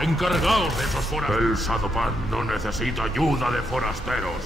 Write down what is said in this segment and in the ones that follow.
Encargaos de esos forasteros. El Sadopan no necesita ayuda de forasteros.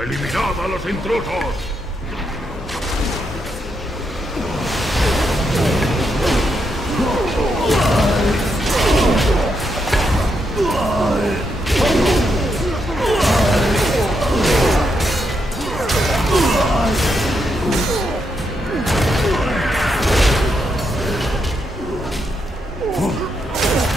¡Eliminad a los intrusos!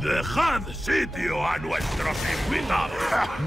¡Dejad sitio a nuestros invitados!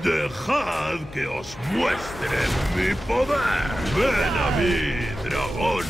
¡Dejad que os muestre mi poder! ¡Ven a mí, dragón!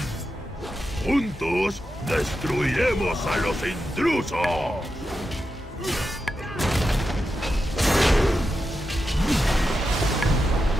¡Juntos destruiremos a los intrusos!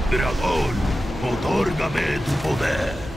Dragón, otórgame tu poder.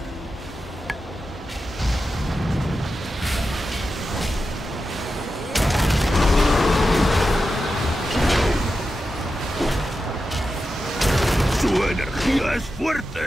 Es fuerte!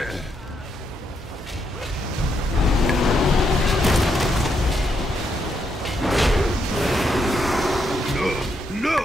¡No! ¡No!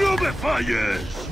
¡No me falles!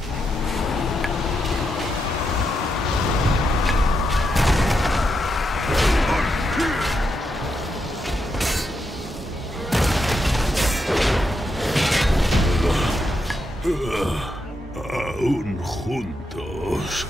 Aún juntos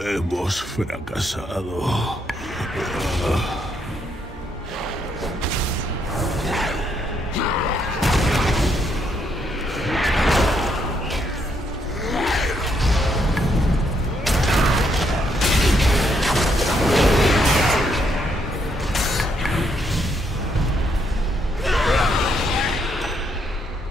hemos fracasado.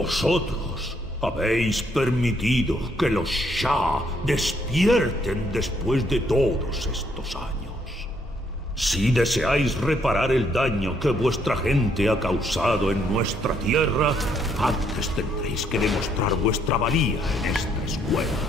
Vosotros habéis permitido que los Shah despierten después de todos estos años. Si deseáis reparar el daño que vuestra gente ha causado en nuestra tierra, antes tendréis que demostrar vuestra valía en esta escuela.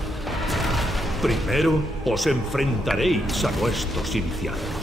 Primero os enfrentaréis a nuestros iniciados.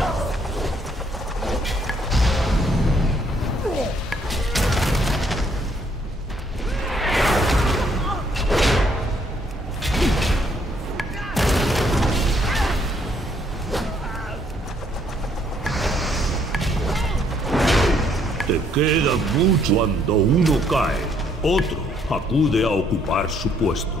Te queda mucho cuando uno cae, otro acude a ocupar su puesto.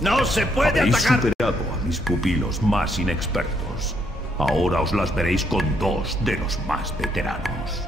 ¡No se puede Habéis atacar! superado a mis pupilos más inexpertos. Ahora os las veréis con dos de los más veteranos.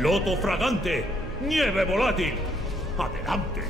Loto fragante, nieve volátil. Adelante.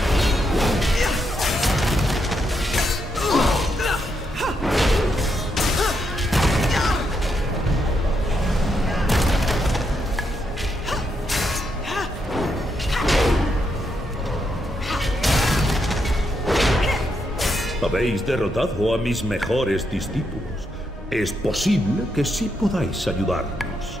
Habéis derrotado a mis mejores discípulos. Es posible que sí podáis ayudarnos.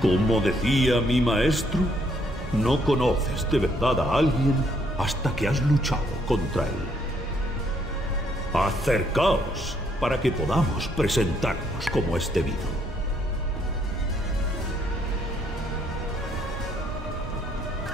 Como decía mi maestro, no conoces de verdad a alguien hasta que has luchado contra él. Acercaos para que podamos presentarnos como es debido.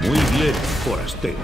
Muy bien, forasteros.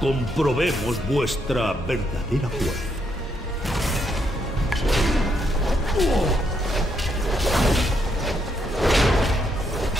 Comprobemos vuestra verdadera fuerza.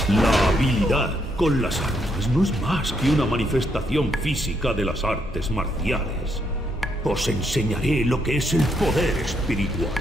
La habilidad con las armas no es más que una manifestación física de las artes marciales. Os enseñaré lo que es el poder espiritual.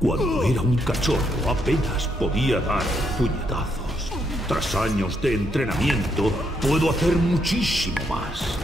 Cuando era un cachorro apenas podía dar puñetazos. Tras años de entrenamiento, puedo hacer muchísimo más.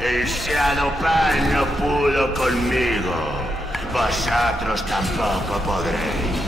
El Shadowpan no pudo conmigo. Vosotros tampoco podréis.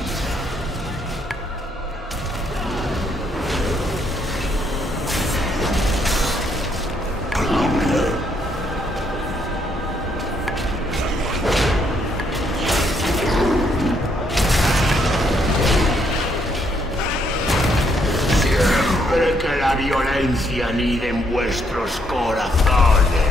Siempre que la violencia anide en vuestros corazones,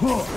Die!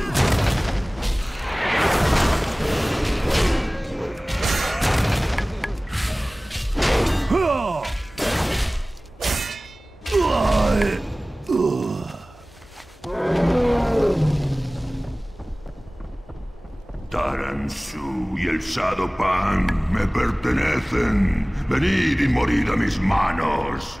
El Shadowpan me pertenecen. Venid y morid a mis manos.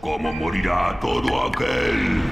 Como morirá todo aquel.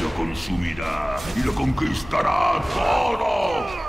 Lo consumirá y lo conquistará todo.